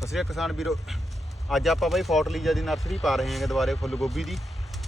ਸਤਿ ਸ਼੍ਰੀ ਅਕਾਲ ਕਿਸਾਨ ਵੀਰੋ। ਅੱਜ ਆਪਾਂ ਬਈ ਫੋਰਟਲੀਜਾ ਦੀ ਨਰਸਰੀ ਪਾ ਰਹੇ ਹਾਂਗੇ ਦੁਬਾਰੇ ਫੁੱਲ ਗੋਭੀ ਦੀ।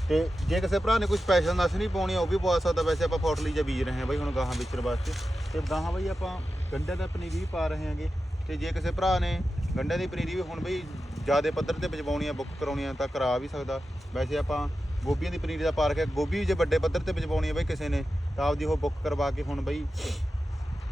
ਤੇ ਜੇ ਕਿਸੇ ਭਰਾ ਨੇ ਕੋਈ ਸਪੈਸ਼ਲ ਨਰਸਰੀ ਪਾਉਣੀ ਆ ਉਹ ਵੀ ਪਵਾ ਸਕਦਾ। ਵੈਸੇ ਆਪਾਂ ਫੋਰਟਲੀਜਾ ਬੀਜ ਰਹੇ ਹਾਂ ਬਈ ਹੁਣ ਗਾਹਾਂ ਵੇਚਣ ਵਾਸਤੇ। ਤੇ ਗਾਹਾਂ ਬਾਈ ਆਪਾਂ ਗੰਡੇ ਦਾ ਪਨੀਰੀ ਵੀ ਪਾ ਰਹੇ ਹਾਂਗੇ। ਤੇ ਜੇ ਕਿਸੇ ਭਰਾ ਨੇ ਗੰਡੇ ਦੀ ਪਨੀਰੀ ਵੀ ਹੁਣ ਬਈ ਜਿਆਦੇ ਪੱਧਰ ਤੇ ਪਜਵਾਉਣੀ ਆ ਬੁੱਕ ਕਰਾਉਣੀ ਆ, ਤਾਂ ਕਰਾ ਵੀ ਸਕਦਾ। ਵੈਸੇ ਆਪਾਂ ਗੋਭੀਆਂ ਦੀ ਪਨੀਰੀ ਦਾ ਪਾ ਰੱਖਿਆ। ਗੋਭੀ ਵੀ ਜੇ ਵੱਡੇ ਪੱਧਰ ਤੇ ਪਜਵਾਉਣੀ ਆ ਬਈ ਕਿਸੇ ਨੇ, ਤਾਂ ਆਪਦੀ ਉਹ ਬੁੱਕ ਕਰਵਾ ਕੇ ਹੁਣ ਬਈ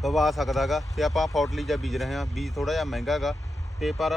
ਪਵਾ ਸਕਦਾਗਾ। ਤੇ ਆਪਾਂ ਫੋਰਟਲੀਜਾ ਬੀਜ ਰਹੇ ਹਾਂ। ਬੀਜ ਥੋੜਾ ਜਿਹਾ ਮਹਿੰਗਾ ਗਾ ਤੇ ਪਰ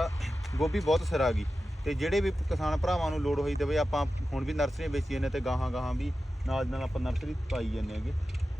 ਗੋਭੀ ਬਹੁਤ ਸਿਰ ਆ ਗਈ। ਤੇ ਜਿਹੜੇ ਵੀ ਕਿਸਾਨ ਭਰਾਵਾਂ ਨੂੰ ਲੋੜ ਹੋਈ ਤੇ ਬਈ ਆਪਾਂ ਹੁਣ ਵੀ ਨਰਸਰੀਆਂ ਵੇਚੀਆਂ ਨੇ ਤੇ ਗਾਹਾਂ ਗਾਹਾਂ ਵੀ ਨਾਲ ਨਾਲ ਆਪਾਂ ਨਰਸਰੀ ਪਾਈ ਜਾਂਦੇ ਹੈਗੇ।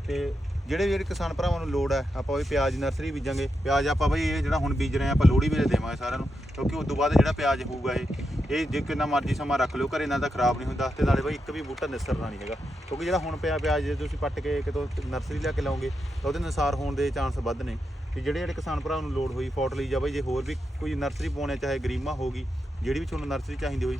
ਤੇ ਜਿਹੜੇ ਵੀ ਜਿਹੜੇ ਕਿਸਾਨ ਭਰਾਵਾਂ ਨੂੰ ਲੋੜ ਹੈ, ਆਪਾਂ ਵੀ ਪਿਆਜ਼ ਨਰਸਰੀ ਬੀਜਾਂਗੇ। ਪਿਆਜ਼ ਆਪਾਂ ਬਈ ਇਹ ਜਿਹੜਾ ਹੁਣ ਬੀਜ ਰਹੇ ਹਾਂ, ਆਪਾਂ ਲੋਹੜੀ ਵੇਲੇ ਦੇਵਾਂਗੇ ਸਾਰਿਆਂ ਨੂੰ। ਕਿਉਂਕਿ ਉਸ ਤੋਂ ਬਾਅਦ ਜਿਹੜਾ ਪਿਆਜ਼ ਹੋਊਗਾ ਇਹ ਇਹ ਜੇ ਕਿੰਨਾ ਮਰਜ਼ੀ ਸਮਾਂ ਰੱਖ ਲਿਓ, ਘਰੇ ਨਾਲ ਤਾਂ ਖਰਾਬ ਨਹੀਂ ਹੁੰਦਾ ਤੇ ਨਾਲੇ ਬਈ ਇੱਕ ਵੀ ਬੂਟਾ ਨਿਸਰਨਾ ਨਹੀਂ ਹੈਗਾ। ਕਿਉਂਕਿ ਜਿਹੜਾ ਹੁਣ ਪਿਆ ਪਿਆਜ਼ ਜੇ ਤੁਸੀਂ ਪੱਟ ਕੇ ਕਿਤੋਂ ਨਰਸਰੀ ਲੈ ਕੇ ਲਾਓਗੇ, ਤਾਂ ਉਹਦੇ ਅਨੁਸਾਰ ਹੋਣ ਦੇ ਚਾਂਸ ਵੱਧ ਨੇ। ਤੇ ਜਿਹੜੇ ਜਿਹੜੇ ਕਿਸਾਨ ਭਰਾ ਨੂੰ ਲੋੜ ਹੋਈ ਫੋਟ ਲਈ ਜਾ ਬਈ ਜੇ ਹੋਰ ਵੀ ਕੋਈ ਨਰਸਰੀ ਪਾਉਣੇ ਚਾਹੇ ਗਰੀਮਾ ਹੋਗੀ ਜਿਹੜੀ ਵੀ ਤੁਹਾਨੂੰ ਨਰਸਰੀ ਚਾਹੀਦੀ ਹੋਈ,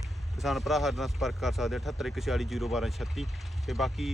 ਕਿਸਾਨ ਭਰਾ ਸਾਡੇ ਨਾਲ ਸੰਪਰਕ ਕਰ ਸਕਦੇ 7814401236 ਤੇ ਬਾਕੀ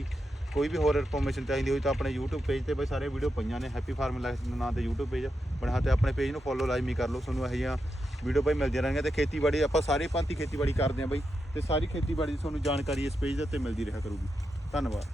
ਕੋਈ ਵੀ ਹੋਰ ਇਨਫੋਰਮੇਸ਼ਨ ਚਾਹੀਦੀ ਹੋਈ ਤਾਂ ਆਪਣੇ YouTube ਪੇਜ ਤੇ ਬਈ ਸਾਰੇ ਵੀਡੀਓ ਪਈਆਂ ਨੇ ਹੈਪੀ ਫਾਰਮ ਲਾਈਫ ਦੇ ਨਾਂ ਤੇ YouTube ਪੇਜ ਬਣਾ ਤੇ ਆਪਣੇ ਪੇਜ ਨੂੰ ਫੋਲੋ ਲਾਜ਼ਮੀ ਕਰ ਲਓ, ਤੁਹਾਨੂੰ ਇਹੋ ਜਿਹੀਆਂ ਵੀਡੀਓ ਬਈ ਮਿਲਦੀਆਂ ਰਹਿਣਗੀਆਂ। ਤੇ ਖੇਤੀਬਾੜੀ ਆਪਾਂ ਸਾਰੇ ਭਾਂਤੀ ਖੇਤੀਬਾੜੀ ਕਰਦੇ ਆਂ ਬਈ, ਤੇ ਸਾਰੀ ਖੇਤੀਬਾੜੀ ਦੀ ਤੁਹਾਨੂੰ ਜਾਣਕਾਰੀ ਇਸ ਪੇਜ ਦੇ ਉੱਤੇ ਮਿਲਦੀ ਰਿਹਾ ਕਰੂਗੀ। ਧੰਨਵਾਦ।